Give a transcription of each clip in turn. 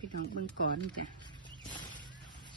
พี่น้องเบิ่งก่อนจ้ะ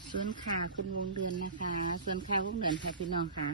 ส่วนขาคุณวงเดือนนะคะ ส่วนขาวงเดือนค่ะพี่น้องค่ะ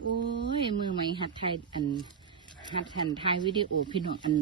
โอ้ยมือใหม่หัดไทยอันหัดหันถ่ายวิดีโอพี่น้องอัน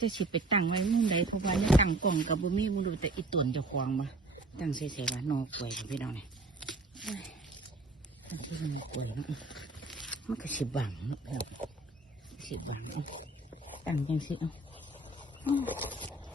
จะสิไปตั้งไว้มุมใดเพราะว่าเนี่ยตั้งกล่องกับบ่มีมุมดูแต่อีตวนจะควงมาตั้งเสียๆว่านอกล้วยพี่น้องเนี่ยเอ้ยตั้งที่นอกล้วยเนาะมันก็สิบังเนาะพี่น้องสิบังตั้งจังสิเอาอ้อ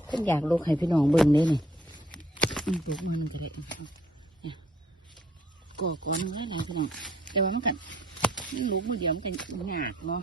เพิ่นอยากลูกให้พี่น้องเบิ่งเด้นี่อืม ปลูกมันก็ได้อืมเนี่ยก่อก้อนไว้หลายพี่น้องแต่ว่ามันก็มันลูกมือเดียวมันจะหนักเนาะ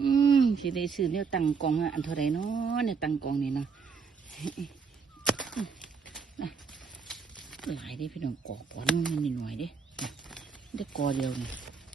อืมสิได้ซื้อเนี่ยตังกองอะอันเท่าไรเนาะเนี่ยตังกองนี่เนาะน่ะหลายเด้พี่น้องกอกอนมันนิดหน่อยเด้น่ะได้กอเดียวนี่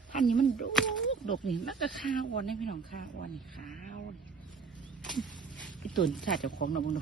พันนี้มันดกดกนี่มันก็ข้าวอ่อนนี่พี่น้องข้าวอ่อนนี่ขาวนี่พี่ตุนชาติเจ้าของเราบุญดู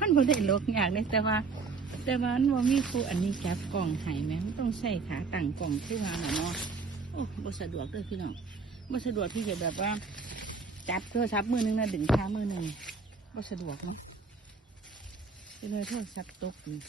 มันบ่ได้ลกอยากเลยแต่ว่า แต่ว่ามันบ่มีครูอันนี้จับกล่องให้แหมมันต้องใส่ขาตั้งกล่องที่ว่าน่ะเนาะโอ้บ่สะดวกเด้อพี่น้องบ่สะดวกที่จะแบบว่า จับโทรศัพท์มือหนึงนะดึงขามือหนึ่งบ่สะดวกเนาะเป็เลยโทรศัพท์ตกนี่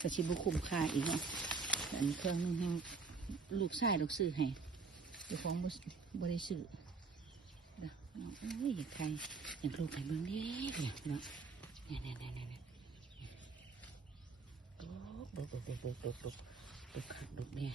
ก็ชิบุคุมค่าอีกเนาะอันเครื่องหนึงให้ลูกชายลูกซื้อให้เจ้าของบ่บ่ได้ซื้อเด้อเนาะโอ้ยอยากใครอย่ากลูกให้เบิ่งเด้เนี่ยเนาะ เนี่ยเนี่ยเนี่ยเนี่ยโอ้ดกดกดกดกดกดดกดดกเนี่ย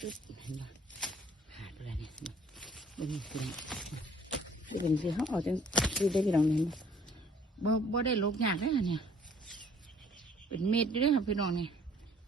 ตึ๊ดเห็นปะหาดอะไรเนี่ยมันมีคือจะเป็นคือเขาออกจังคือได้พี่น้องเนี่ยบ่บ่ได้ลกยากได้เนี่ย เป็นเม็ดด้วยค่ะพี่น้องเนี่ย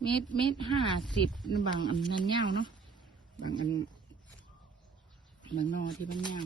เม็ดเม็ดห้าสิบบางอันนั้นยาเนาะบางอันบางนอที่มันยา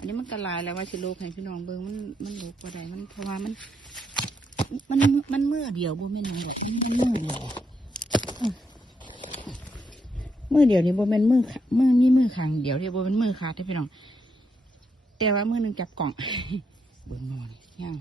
อันนี้มันกระลายแล้วว่าสิโลกให้พี่น้องเบิ่งมันมันโลกบ่ไดมันเพราะว่ามัน มันมันเมื่อเดียวบ่แม่นหยังดอกมันเมื่อเดียวมือเดียวนี่บ่เป็นมือขามือมีมือขางเดียวที่บ่เป็นมือขาดที่พี่น้องแต่ว่ามือหนึ่งจับกล่องเบิ่งนอนย่าง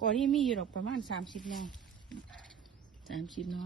ก่อนที่มีอยู่ดอกประมาณสามสิบนอสามสิบนอ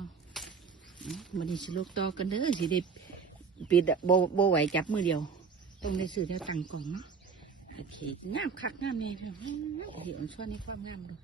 มันนี้สลูกต่อกันเด้อสิได้ปิดอะโบโบไหวจับมือเดียว ต้องได้ซื้อแล้วตังกล่องเนาะ เคงามคักงามแน่พี่น้องเดี๋ยวอ่อนช้อนในความงามดู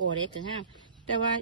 กอเล็กก็งาม แต่ว่า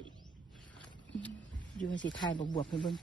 อยู่ในสีไทยบวบๆไปเบิ่ง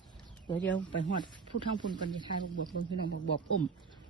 เดี๋ยวเดี๋ยวไปหอดผู้ท่องพูนกันจะคายบวบๆลงพี่น้องบอกบอกอม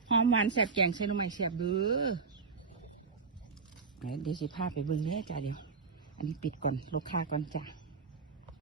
หอมหวานแสบแกงใส่ลงไม้แสบเด้อเดี๋ยวสิพาไปเบิ่งแน่จ้าเดี๋ยว อันนี้ปิดก่อนลูกค้าก่อนจ้า